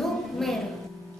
сну миру.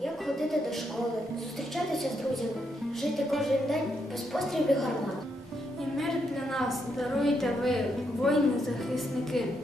Як ходити до школи, зустрічатися з друзями, жити кожен день без пострілів гармат. І мир для нас даруєте ви, воїни-захисники.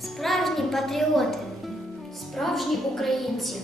Справжні патріоти, справжні українці.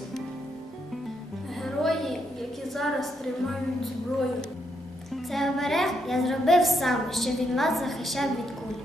Герої, які зараз тримають зброю. Це оберег я зробив сам, щоб він вас захищав від куль.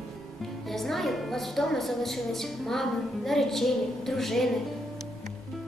Я знаю, у вас вдома залишились мами, наречені, дружини.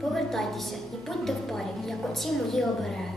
Повертайтеся і будьте в парі, як оці мої обереги.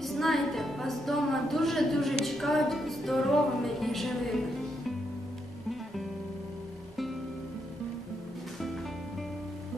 І знайте, вас вдома дуже-дуже чекають здоровими і живими.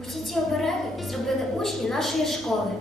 Усі ці обереги зробили учні нашої школи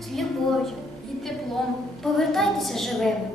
з любов'ю. І теплом. Повертайтеся живими.